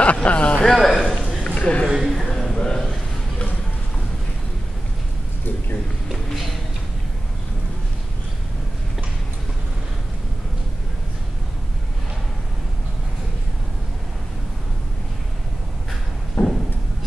This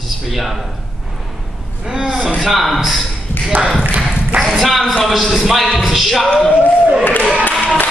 is for y'all. Mm. Sometimes. Yeah. Sometimes I wish this mic was a shotgun.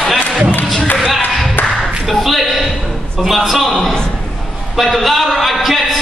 And I could pull back, the flick of my tongue. Like the louder I get,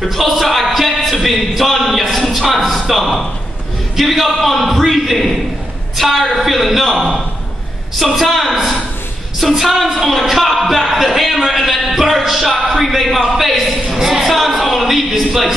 the closer I get to being done, yet sometimes it's dumb. Giving up on breathing, tired of feeling numb. Sometimes, sometimes I want to cock back the hammer and that bird shot cremate my face. Sometimes I want to leave this place.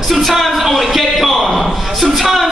Sometimes I want to get gone. Sometimes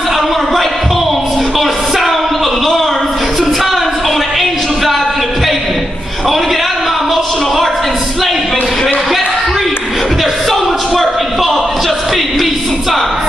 啊